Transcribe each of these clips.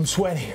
I'm sweating.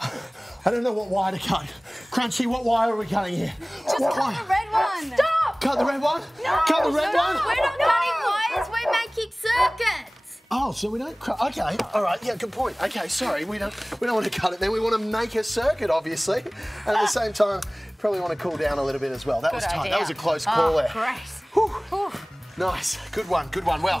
I don't know what wire to cut. Crunchy, what wire are we cutting here? Just what cut wire? the red one. Stop! Cut the red one? No, cut the red no, one? We're not cutting wires, we're making circuits. Oh, so we don't. Cut. Okay, all right. Yeah, good point. Okay, sorry, we don't. We don't want to cut it. Then we want to make a circuit, obviously, and at the same time, probably want to cool down a little bit as well. That was tight. idea. That was a close call Oh, there. great. Nice. Good one. Good one. Well.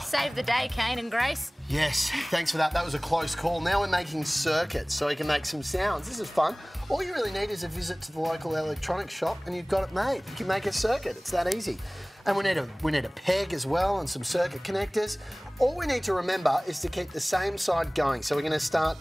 Save the day, Kane and Grace. Yes, thanks for that. That was a close call. Now we're making circuits so we can make some sounds. This is fun. All you really need is a visit to the local electronics shop and you've got it made. You can make a circuit. It's that easy. And we need a we need a peg as well and some circuit connectors. All we need to remember is to keep the same side going. So we're going to start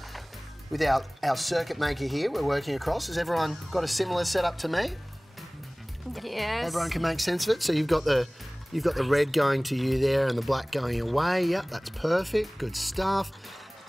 with our, our circuit maker here. We're working across. Has everyone got a similar setup to me? Yes. Everyone can make sense of it. So you've got the you've got the red going to you there and the black going away. Yep, that's perfect. Good stuff.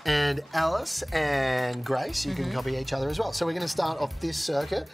And Alice and Grace, you Mm-hmm. can copy each other as well. So we're going to start off this circuit.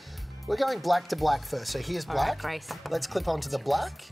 We're going black to black first. So here's All right, black. Grace. Let's clip onto the black,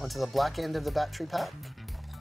onto the black end of the battery pack.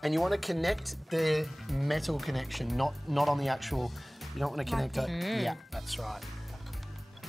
And you want to connect the metal connection, not not on the actual. You don't want to connect it. Yeah, that's right.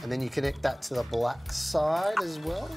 And then you connect that to the black side as well.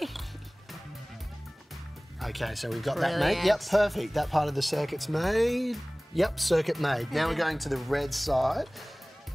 okay, so we've got that made. Yep, perfect. That part of the circuit's made. Yep, circuit made. Now we're going to the red side.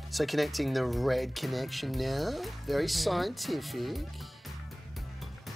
So connecting the red connection now. Very scientific.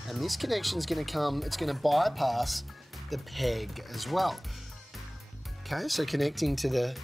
And this connection's going to come, it's going to bypass the peg as well. Okay, so connecting to the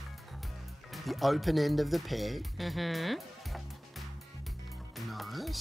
the open end of the peg. Mm-hmm.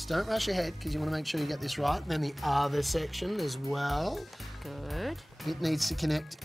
Don't rush ahead because you want to make sure you get this right. And then the other section as well. Good. It needs to connect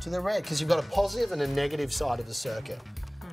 to the red because you've got a positive and a negative side of the circuit.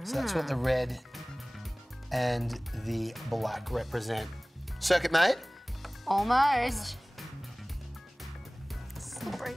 So that's what the mm. red and the black represent. Circuit made? Almost. Slippery.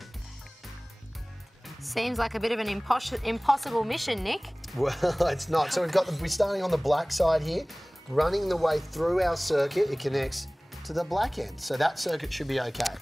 Seems like a bit of an impos- impossible mission, Nick. Well, it's not. So we've got the, we're starting on the black side here, running the way through our circuit. It connects to the black end. So that circuit should be okay.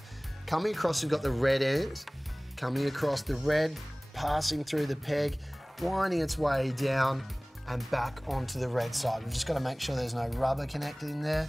Coming across, we've got the red end. Coming across the red, passing through the peg, winding its way down and back onto the red side. We've just got to make sure there's no rubber connected in there.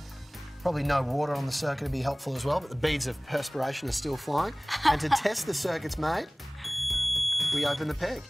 Probably no water on the circuit would be helpful as well, but the beads of perspiration are still flying. and to test the circuits made, we open the peg.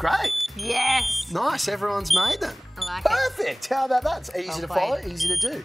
Great. Yes. Nice, everyone's made them. I like it. Perfect. How about that? It's easy Well to played. follow, easy to do.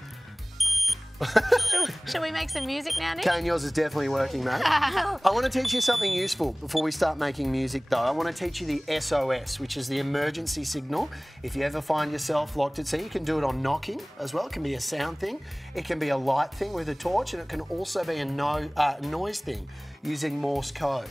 Shall we make some music now, Nick? Kane, yours is definitely working, mate. I want to teach you something useful before we start making music, though. I want to teach you the SOS, which is the emergency signal. If you ever find yourself locked at sea, you can do it on knocking as well. It can be a sound thing, it can be a light thing with a torch, and it can also be a no, uh, noise thing using Morse code.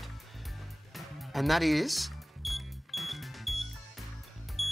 And that is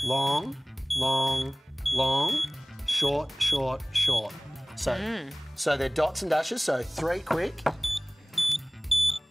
long, long, long, short, short, short. So, mm. so they're dots and dashes. So three quick,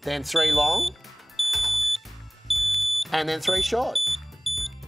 then three long, and then three short.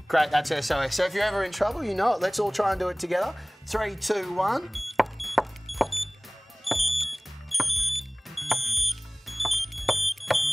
Great, that's SOS. So if you're ever in trouble, you know it. Let's all try and do it together. Three, two, one.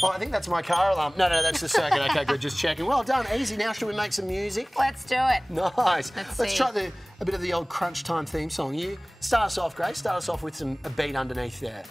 Oh, I think that's my car alarm. No, no, that's the circuit. Okay, good. Just checking. Well done. Easy. Now, should we make some music? Let's do it. Nice. Let's Let's try the, a bit of the old crunch time theme song. You start us off, Grace. Start us off with some a beat underneath there.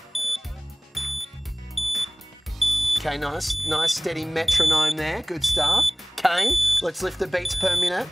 Okay, nice, nice steady metronome there. Good stuff. Kane, let's lift the beats per minute.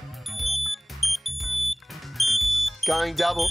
Going double.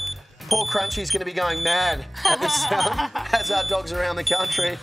Poor Crunchy's going to be going mad at this sound as our dogs around the country.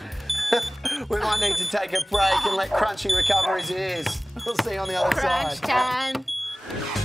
we might need to take a break and let Crunchy recover his ears. We'll see you on the other Crunch side. Crunch time.